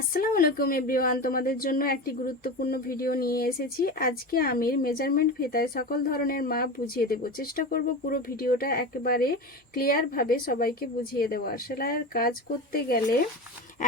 আসসালামু আলাইকুম এভরিওয়ান, তোমাদের জন্য একটি গুরুত্বপূর্ণ ভিডিও নিয়ে এসেছি। আজকে আমি মেজারমেন্ট ফিতায় সকল ধরনের মাপ বুঝিয়ে দেব। চেষ্টা করব পুরো ভিডিওটা একেবারে ক্লিয়ারভাবে সবাইকে বুঝিয়ে দেওয়া সেলাইয়ের কাজ করতে গেলে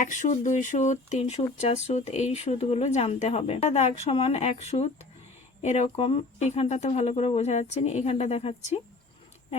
এক সুত, দুই সুত, তিন সুত, চার সুত, এই সুতগুলো জানতে হবে। দাগ সমান এক সুত, এরকম। এখানটাতে ভালো করে বোঝা যাচ্ছে না, এখানটা দেখাচ্ছি।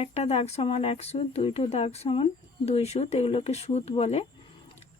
একটা দাগ সমান এক সুত, দুইটো দাগ সমান দুই সুত, এগুলোকে সুত বলে।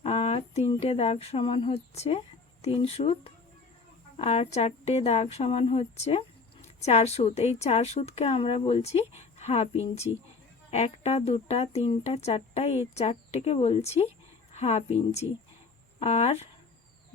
আর তিনটে দাগ সমান হচ্ছে তিন সুত, আর চারটে দাগ সমান হচ্ছে চার সুত। এই চার সুতকে আমরা বলছি হাফ ইঞ্চি। একটা, দুটা, তিনটা, চারটা, এই চারটেকে বলছি হাফ ইঞ্চি। আর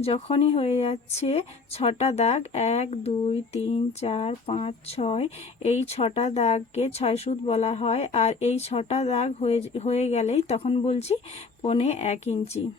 যখনই হয়ে যাচ্ছে ছটা দাগ, এক, দুই, তিন, চার, পাঁচ, ছয়, এই ছটা দাগকে ছয় সুত বলা হয়। আর এই ছটা দাগ হয়ে হয়ে গেলেই তখন বলছি পনে এক ইঞ্চি।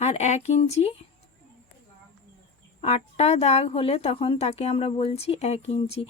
আর এক ইঞ্চি আটটা দাগ হলে তখন তাকে আমরা বলছি এক ইঞ্চি।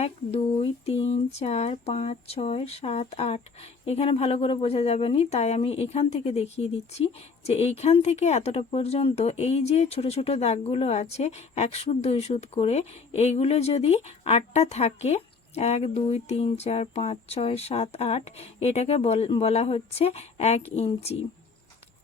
এক, দুই, তিন, চার, পাঁচ, ছয়, সাত, আট। এখানে ভালো করে বোঝা যাবে না, তাই আমি এখান থেকে দেখিয়ে দিচ্ছি যে এইখান থেকে এতটা পর্যন্ত এই যে ছোট ছোট দাগগুলো আছে, এক সুদ দুই সুদ করে, এইগুলো যদি আটটা থাকে, এক, দুই, তিন, চার, পাঁচ, ছয়, সাত, আট, এটাকে বলা হচ্ছে এক ইঞ্চি।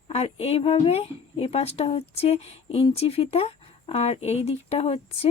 আর এইভাবে এ পাশটা হচ্ছে ইঞ্চি ফিতা আর এই দিকটা হচ্ছে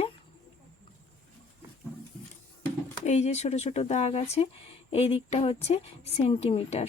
এই যে ছোট ছোট দাগ আছে, এই দিকটা হচ্ছে সেন্টিমিটার।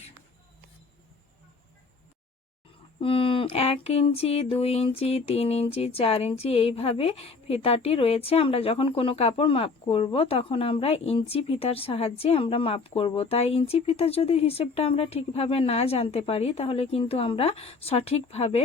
এক ইঞ্চি, দুই ইঞ্চি, তিন ইঞ্চি, চার ইঞ্চি এইভাবে ফিতাটি রয়েছে। আমরা যখন কোনো কাপড় মাপ করব, তখন আমরা ইঞ্চি ফিতার সাহায্যে আমরা মাপ করব। তাই ইঞ্চি ফিতার যদি হিসেবটা আমরা ঠিকভাবে না জানতে পারি, তাহলে কিন্তু আমরা সঠিকভাবে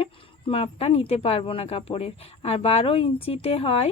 মাপটা নিতে পারব না কাপড়ের। আর বারো ইঞ্চিতে হয়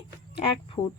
এক ফুট।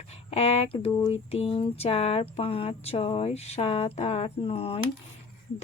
এক, দুই, তিন, চার, পাঁচ, ছয়, সাত, আট, নয়,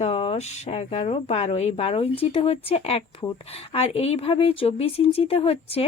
দশ, এগারো, বারো। এই বারো ইঞ্চিতে হচ্ছে এক ফুট। আর এইভাবে চব্বিশ ইঞ্চিতে হচ্ছে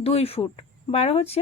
দুই ফুট। বারো হচ্ছে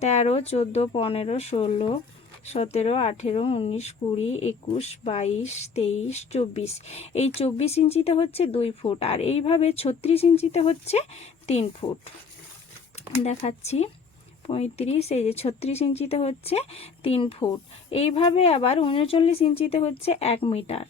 তেরো, চোদ্দ, পনেরো, ষোলো সতেরো, আঠেরো, উনিশ, কুড়ি, একুশ, বাইশ, তেইশ, চব্বিশ। এই চব্বিশ ইঞ্চিতে হচ্ছে দুই ফুট আর এইভাবে ছত্রিশ ইঞ্চিতে হচ্ছে তিন ফুট। দেখাচ্ছি। পঁয়ত্রিশ, এই যে ছত্রিশ ইঞ্চিতে হচ্ছে তিন ফুট। এইভাবে আবার উনচল্লিশ ইঞ্চিতে হচ্ছে এক মিটার।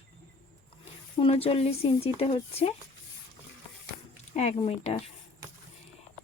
উনচল্লিশ ইঞ্চিতে হচ্ছে এক মিটার।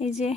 এই যে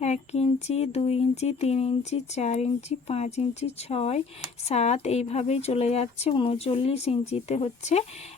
এক ইঞ্চি, দুই ইঞ্চি, তিন ইঞ্চি, চার ইঞ্চি, পাঁচ ইঞ্চি, ছয়, সাত, এইভাবেই চলে যাচ্ছে। উনচল্লিশ ইঞ্চিতে হচ্ছে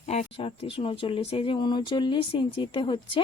এক আটত্রিশ উনচল্লিশ। এই যে উনচল্লিশ ইঞ্চিতে হচ্ছে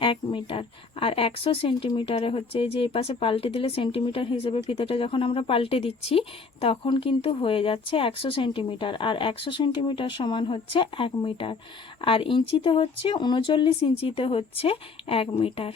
এক মিটার। আর একশো সেন্টিমিটারে হচ্ছে এই যে এই পাশে পাল্টে দিলে সেন্টিমিটার হিসেবে ফিতেটা যখন আমরা পাল্টে দিচ্ছি, তখন কিন্তু হয়ে যাচ্ছে একশো সেন্টিমিটার। আর একশো সেন্টিমিটার সমান হচ্ছে এক মিটার। আর ইঞ্চিতে হচ্ছে, উনচল্লিশ ইঞ্চিতে হচ্ছে এক মিটার।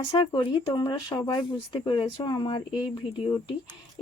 আশা করি তোমরা সবাই বুঝতে পেরেছ আমার এই ভিডিওটি।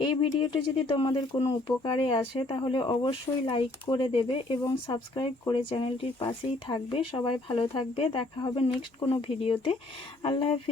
এই ভিডিওটি যদি তোমাদের কোনো উপকারে আসে, তাহলে অবশ্যই লাইক করে দেবে এবং সাবস্ক্রাইব করে চ্যানেলটির পাশেই থাকবে। সবাই ভালো থাকবে। দেখা হবে নেক্সট কোনো ভিডিওতে। আল্লাহ হাফিজ।